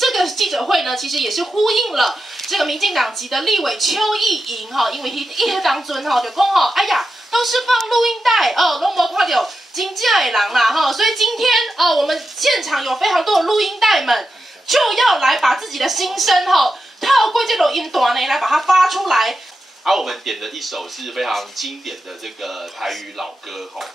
这个记者会呢，其实也是呼应了这个民进党籍的立委邱意莹哈，因为他一当尊哈就讲哈，哎呀，都是放录音带哦，都没看到金价的狼啦哈，所以今天哦，我们现场有非常多的录音带们，就要来把自己的心声哈，透过这种音段呢，来把它发出来。而、我们点的一首是非常经典的这个台语老歌哈，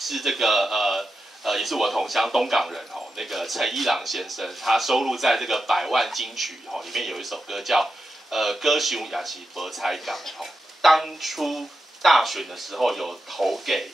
是这个呃。呃，也是我同乡东港人哦，那个陈一郎先生，他收录在这个百万金曲哦里面有一首歌叫呃歌雄雅琪博猜港哦。当初大选的时候有投给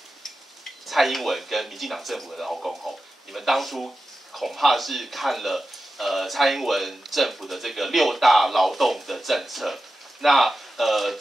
蔡英文跟民进党政府的劳工哦，你们当初恐怕是看了呃蔡英文政府的这个六大劳动的政策，那呃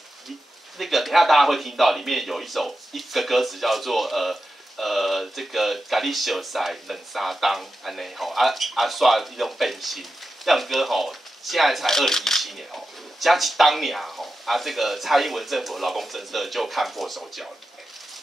那个等下大家会听到里面有一首一个歌词叫做呃。呃，这个咖喱小菜冷沙当安尼吼，啊啊刷一种变形，亮哥吼，现在才二零一七年哦，加起当年吼，啊这个蔡英文政府的劳工政策就看破手脚了。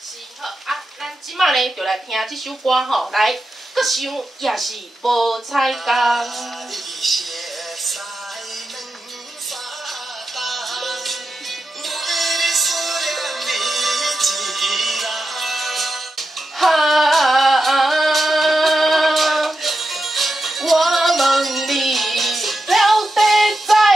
是好啊，咱今麦呢就来听这首歌吼，来，歌想也是无彩工。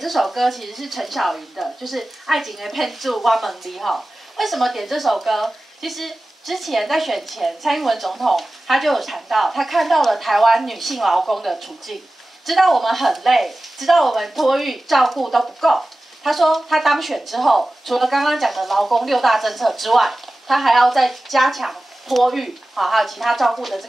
这首歌其实是陈小云的，就是《爱情的骗子挖门里》哈。为什么点这首歌？其实之前在选前，蔡英文总统他就有谈到，他看到了台湾女性劳工的处境，知道我们很累，知道我们托育照顾都不够。他说他当选之后，除了刚刚讲的劳工六大政策之外，他还要再加强托育啊，还有其他照顾的这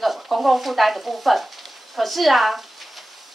个公共负担的部分。可是啊，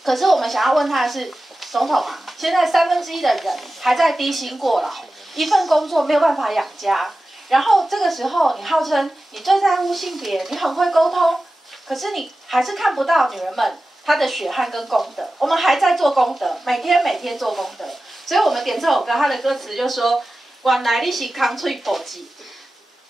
可是我们想要问他的是。总统啊，现在三分之一的人还在低薪过劳，一份工作没有办法养家。然后这个时候，你号称你最在乎性别，你很会沟通，可是你还是看不到女人们她的血汗跟功德。我们还在做功德，每天每天做功德。所以我们点这首歌，它的歌词就说：原来你是康脆搏击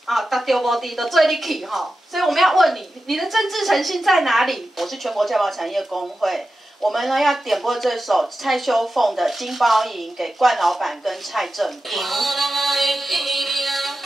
啊，达丢波地的最力气哈。所以我们要问你，你的政治诚信在哪里？我是全国教保产业工会。我们呢要点播这首蔡秀凤的《金包银》给冠老板跟蔡正平。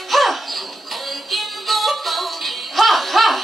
哈，哈哈。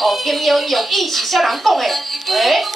哦，金庸有意是啥人讲的？哎，是。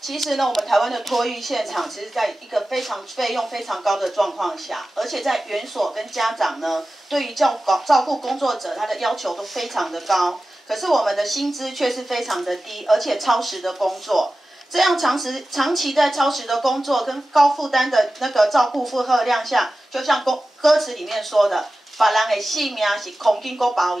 其实呢，我们台湾的托育现场，其实在一个非常费用非常高的状况下，而且在园所跟家长呢，对于照照照顾工作者，他的要求都非常的高。可是我们的薪资却是非常的低，而且超时的工作，这样长时长期在超时的工作跟高负担的那个照顾负荷量下，就像歌歌词里面说的，法人的性命是空金过包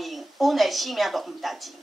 赢，屋内性命都唔得钱。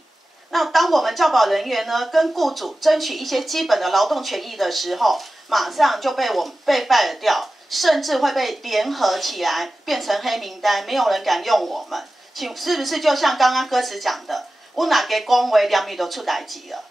那当我们教保人员呢，跟雇主争取一些基本的劳动权益的时候，马上就被我们被 fire 掉，甚至会被联合起来变成黑名单，没有人敢用我们。请是不是就像刚刚歌词讲的，我哪给恭维两米都出代级了？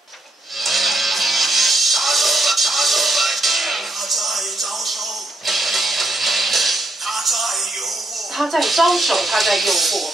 他在招手，他在诱惑。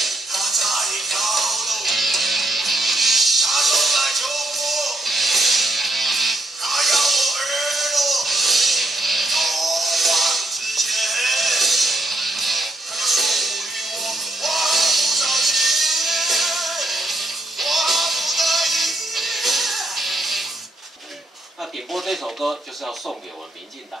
歌就是要送给我们民进党。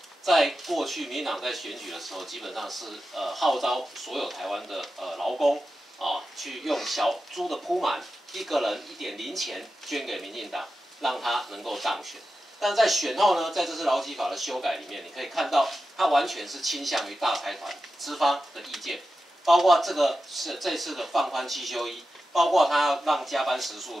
在过去，民党在选举的时候，基本上是呃号召所有台湾的呃劳工啊，去用小猪的铺满，一个人一点零钱捐给民进党，让他能够当选。但在选后呢，在这次劳基法的修改里面，你可以看到，他完全是倾向于大财团资方的意见，包括这个是这次的放宽七休一，包括他让加班时数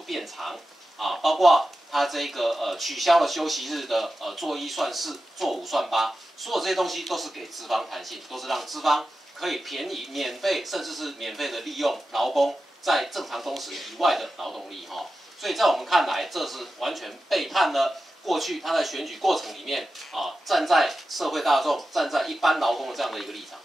变长啊，包括他这个呃取消了休息日的呃做一算四，做五算八，所有这些东西都是给资方弹性，都是让资方可以便宜、免费，甚至是免费的利用劳工在正常工时以外的劳动力哈。所以在我们看来，这是完全背叛了过去他在选举过程里面啊，站在社会大众、站在一般劳工的这样的一个立场。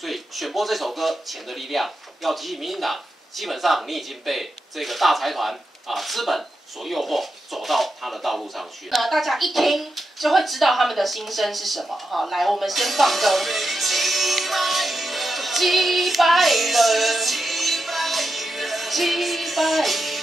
所以选播这首歌《钱的力量》，要提醒民进党，基本上你已经被这个大财团啊资本所诱惑，走到他的道路上去。那大家一听就会知道他们的心声是什么。哈，来，我们先放歌。几百人，几百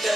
人。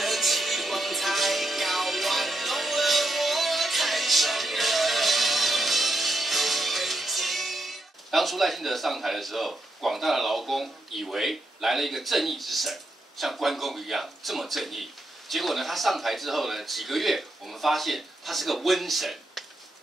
当初赖清德上台的时候，广大的劳工以为来了一个正义之神，像关公一样这么正义。结果呢，他上台之后呢，几个月我们发现他是个瘟神，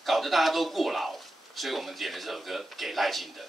搞得大家都过劳。所以我们点了这首歌给赖清德。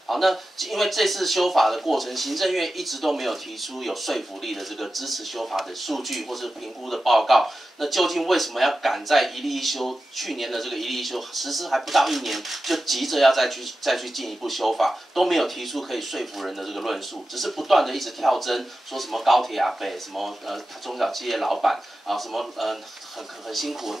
好，那因为这次修法的过程，行政院一直都没有提出有说服力的这个支持修法的数据或是评估的报告。那究竟为什么要赶在一例一修？去年的这个一例一修实施还不到一年，就急着要再去再去进一步修法，都没有提出可以说服人的这个论述，只是不断的一直跳针，说什么高铁啊，北什么呃中小企业老板啊，什么嗯很很辛苦很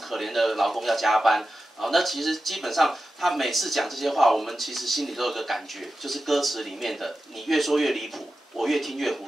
可怜的劳工要加班。啊，那其实基本上他每次讲这些话，我们其实心里都有个感觉，就是歌词里面的“你越说越离谱，我越听越糊涂”。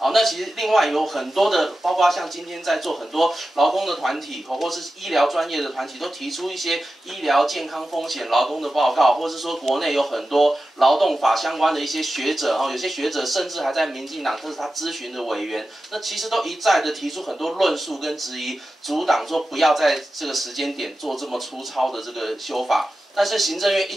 好，那其实另外有很多的，包括像今天在做很多劳工的团体，或或是医疗专业的团体，都提出一些医疗健康风险劳工的报告，或是说国内有很多劳动法相关的一些学者，哈，有些学者甚至还在民进党，这是他咨询的委员，那其实都一再的提出很多论述跟质疑，阻挡说不要在这个时间点做这么粗糙的这个修法。但是行政院一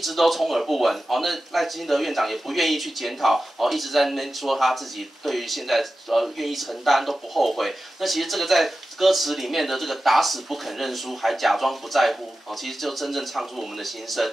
直都充耳不闻，哦，那赖金德院长也不愿意去检讨，哦，一直在那边说他自己对于现在呃愿意承担都不后悔。那其实这个在歌词里面的这个打死不肯认输，还假装不在乎，哦，其实就真正唱出我们的心声。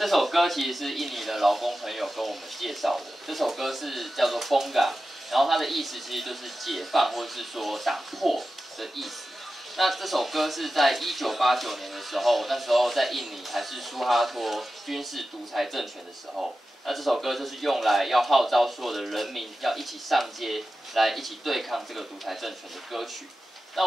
这首歌其实是印尼的劳工朋友跟我们介绍的。这首歌是叫做《风港》，然后它的意思其实就是解放或者是说打破的意思。那这首歌是在一九八九年的时候，那时候在印尼还是苏哈托军事独裁政权的时候，那这首歌就是用来要号召所有的人民要一起上街来一起对抗这个独裁政权的歌曲。那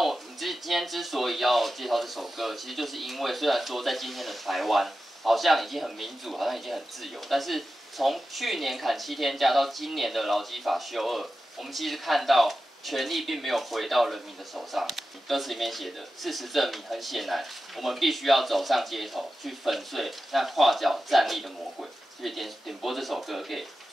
我你之今天之所以要介绍这首歌，其实就是因为虽然说在今天的台湾。好像已经很民主，好像已经很自由，但是从去年砍七天假到今年的劳基法修二，我们其实看到权力并没有回到人民的手上。歌词里面写的，事实证明很显然，我们必须要走上街头去粉碎那跨脚站立的魔鬼。所以点点播这首歌给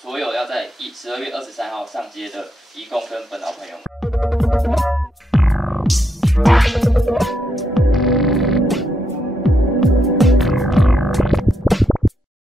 所有要在一十二月二十三号上街的义工跟本老朋友们。